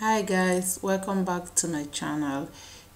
hi guys welcome back to my channel.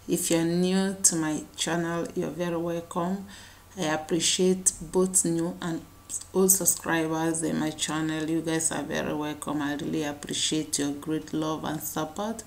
If you're new to my channel you're very welcome. I appreciate both new and old subscribers in my channel. You guys are very welcome. I really appreciate your great love and support.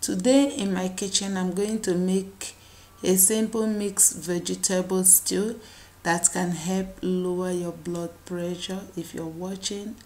Today in my kitchen i'm going to make a simple mixed vegetable stew that can help lower your blood pressure if you're watching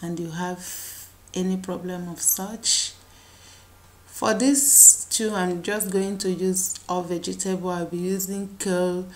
and you have any problem of such for this stew i'm just going to use all vegetable. I'll be using kale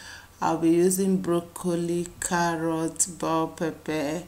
i'll be using broccoli carrot bell pepper.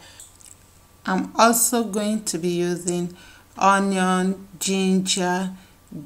I'm also going to be using onion ginger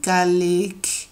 garlic.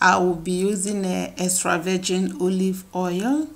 I will be using a extra virgin olive oil.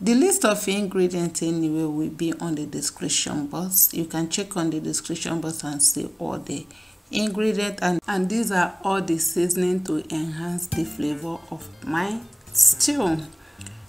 The list of ingredients anyway will be on the description box. You can check on the description box and see all the ingredients and, and these are all the seasoning to enhance the flavor of my stew.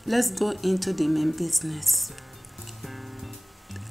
Let's go into the main business.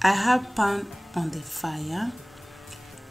I have pan on the fire.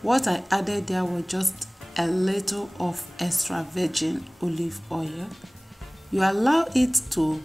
What I added there was just a little of extra virgin olive oil. You allow it to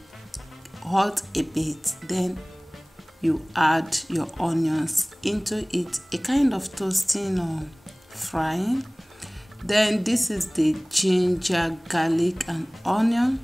hot a bit then you add your onions into it a kind of toasting or frying. Then this is the ginger garlic and onion.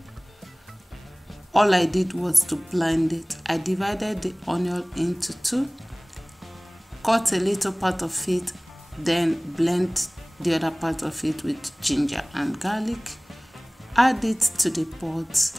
All I did was to blend it. I divided the onion into two cut a little part of it then blend the other part of it with ginger and garlic. Add it to the pot.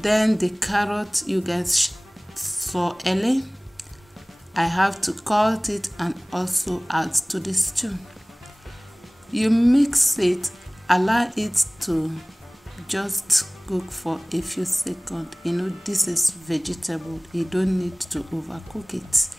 Then the carrot you guys saw earlier. I have to cut it and also add to the stew you mix it allow it to just cook for a few seconds. You know this is vegetable. You don't need to overcook it.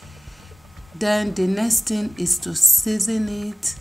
Then the next thing is to season it.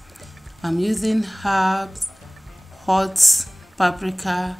I'm using herbs hot paprika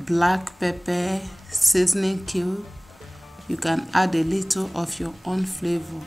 black pepper seasoning cube. You can add a little of your own flavor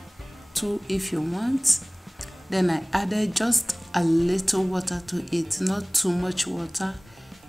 too if you want then i added just a little water to it not too much water.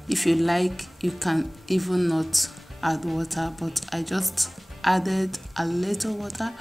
If you like you can even not add water but i just added a little water.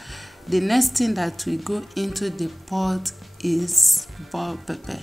The next thing that we go into the pot is bell pepper.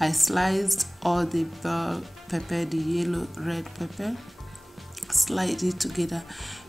I sliced all the bell pepper the yellow red pepper slide it together.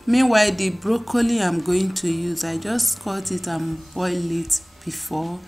Meanwhile the broccoli i'm going to use i just cut it and boil it before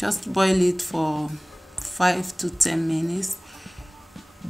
just boil it for five to ten minutes.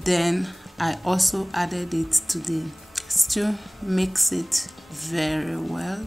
Then i also added it to the stew mix it very well.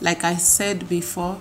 Like i said before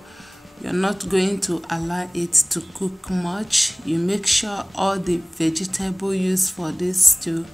you're not going to allow it to cook much. You make sure all the vegetable used for this stew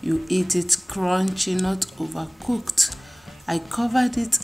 you eat it crunchy not overcooked. I covered it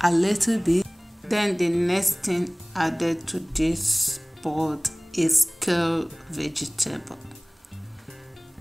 a little bit then the next thing added to this pot is kale vegetable.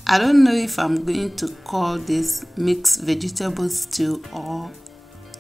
I don't know if i'm going to call this mixed vegetable stew or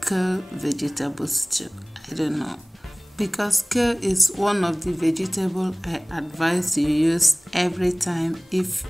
kale vegetable stew. I don't know. Because kale is one of the vegetable I advise you use every time if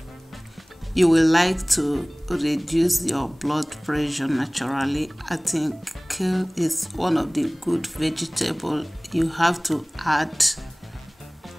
you will like to reduce your blood pressure naturally I think kale is one of the good vegetable you have to add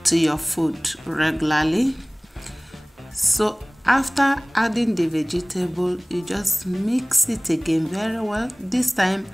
to your food regularly so after adding the vegetable you just mix it again very well this time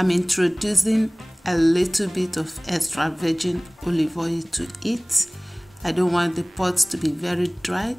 I'm introducing a little bit of extra virgin olive oil to it. I don't want the pot to be very dried.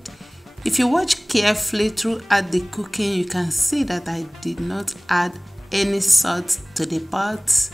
If you watch carefully throughout the cooking, you can see that I did not add any salt to the pot.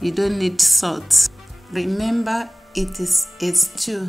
You don't need salt. Remember, it is a stew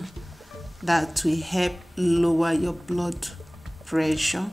that will help lower your blood pressure.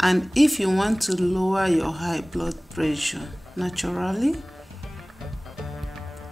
And if you want to lower your high blood pressure naturally,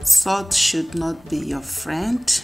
salt should not be your friend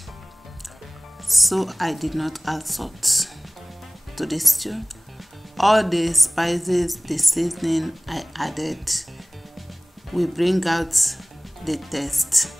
so I did not add salt to this stew all the spices the seasoning I added will bring out the taste.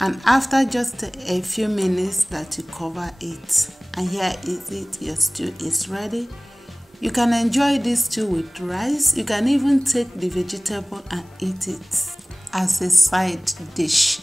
And after just a few minutes that you cover it and here is it your stew is ready. You can enjoy this stew with rice. You can even take the vegetable and eat it as a side dish.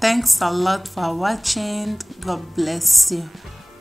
Thanks a lot for watching. God bless you.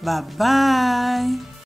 Bye bye